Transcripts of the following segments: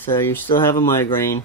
So you still have a migraine.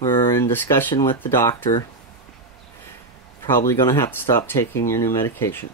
We're in discussion with the doctor. Probably going to have to stop taking your new medication.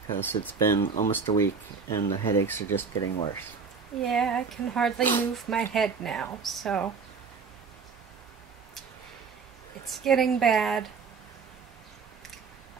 Because it's been almost a week and the headaches are just getting worse. Yeah, I can hardly move my head now, so. It's getting bad.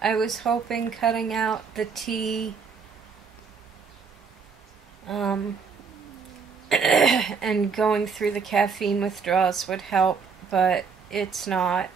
I was hoping cutting out the tea um, and going through the caffeine withdrawals would help, but it's not.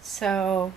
So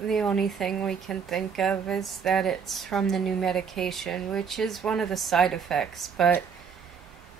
the only thing we can think of is that it's from the new medication, which is one of the side effects, but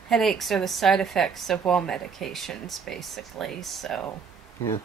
headaches are the side effects of all medications, basically, so. Yeah.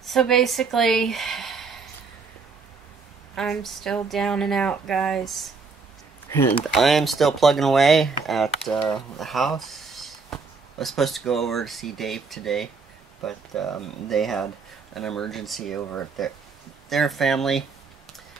So basically, I'm still down and out, guys. And I am still plugging away at uh, the house. I was supposed to go over to see Dave today, but um, they had an emergency over at their, their family.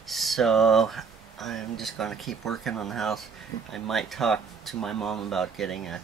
So I'm just going to keep working on the house. I might talk to my mom about getting a,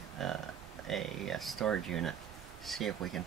a, a storage unit. See if we can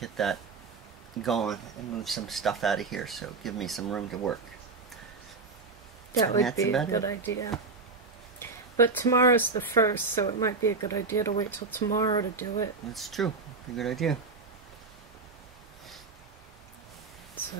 get that going and move some stuff out of here so give me some room to work. That And would be a good idea. But tomorrow's the first, so it might be a good idea to wait till tomorrow to do it. That's true. Be A good idea. So.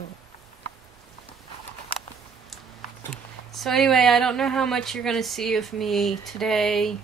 So anyway, I don't know how much you're gonna see of me today.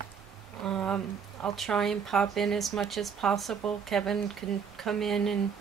Um, I'll try and pop in as much as possible. Kevin can come in and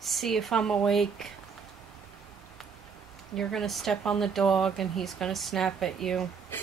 see if I'm awake. You're gonna step on the dog and he's gonna snap at you.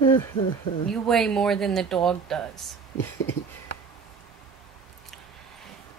you weigh more than the dog does.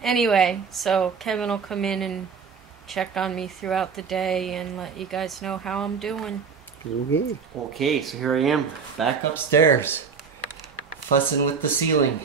Anyway, so Kevin will come in and check on me throughout the day and let you guys know how I'm doing. Okay. Okay, so here I am, back upstairs, fussing with the ceiling.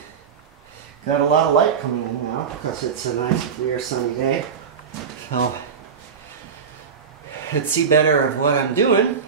Got a lot of light coming in now because it's a nice, clear, sunny day. So, let's see better of what I'm doing.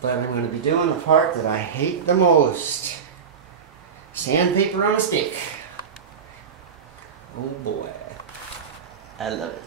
But I'm going to be doing the part that I hate the most sandpaper on a stick. Oh boy. I love it.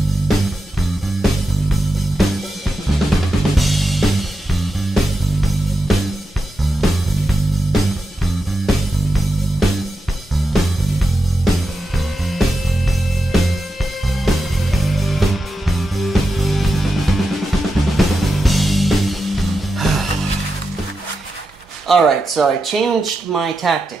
Alright, so I changed my tactic.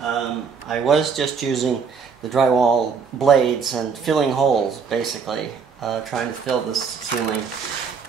Um, I was just using the drywall blades and filling holes, basically, uh, trying to fill this ceiling.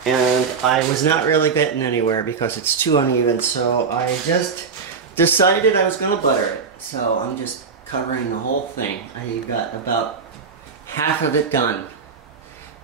And I was not really getting anywhere because it's too uneven, so I just decided I was going to butter it. So I'm just covering the whole thing. I got about half of it done.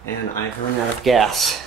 And I've run out of gas.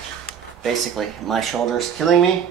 Basically, my shoulder's killing me.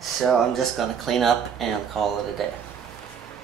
So I'm just gonna clean up and call it a day.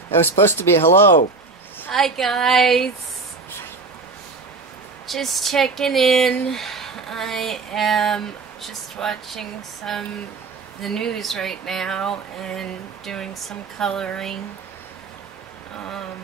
that was supposed to be a hello. Hi guys. Just checking in. I am just watching some the news right now and doing some coloring. Um,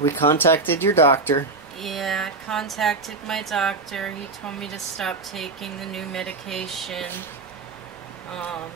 We contacted your doctor. Yeah, I contacted my doctor. He told me to stop taking the new medication. Um,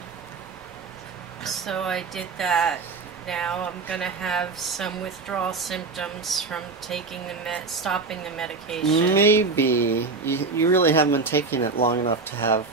so I did that. Now I'm gonna have some withdrawal symptoms from taking the med, stopping the medication. Maybe you, you really haven't been taking it long enough to have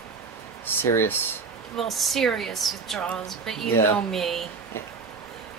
serious. Well, serious withdrawals, but you Yeah. know me.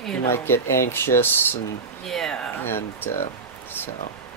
You, You, know. might get anxious and Yeah. and uh, so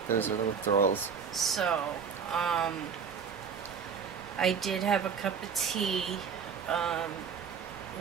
those are the withdrawals. So, um, I did have a cup of tea. Um,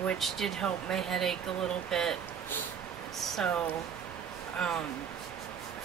which did help my headache a little bit. So, um,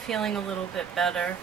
feeling a little bit better.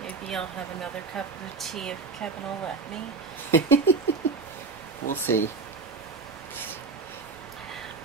Maybe I'll have another cup of tea if Kevin will let me. we'll see.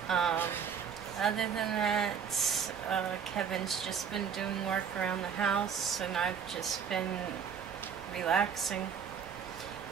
Um, other than that, uh, Kevin's just been doing work around the house, and I've just been relaxing.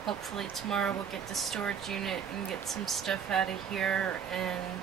Hopefully, tomorrow we'll get the storage unit and get some stuff out of here. And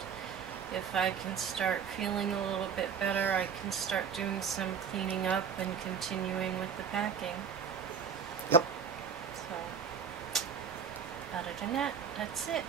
if I can start feeling a little bit better, I can start doing some cleaning up and continuing with the packing. Yep. So, other than that, that's it.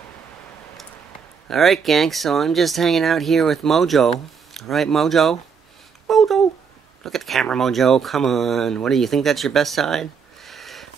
All right, gang. So I'm just hanging out here with Mojo. Right, Mojo. Mojo. Look at the camera, Mojo. Come on. What do you think? That's your best side?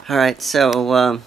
All right. So um,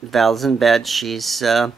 Val's in bed. She's uh,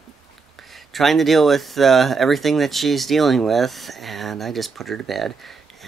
trying to deal with uh, everything that she's dealing with, and I just put her to bed.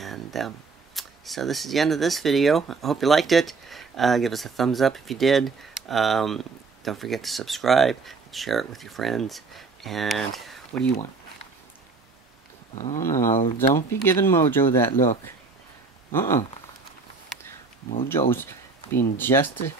And um, so this is the end of this video. I hope you liked it. Uh, give us a thumbs up if you did. Um, don't forget to subscribe, and share it with your friends, and what do you want? Oh no, don't be giving Mojo that look. Uh-uh. Mojo's being just a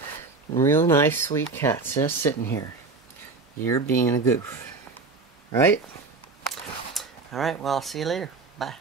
real nice, sweet cat, just sitting here. You're being a goof. Right? Alright, well, I'll see you later. Bye.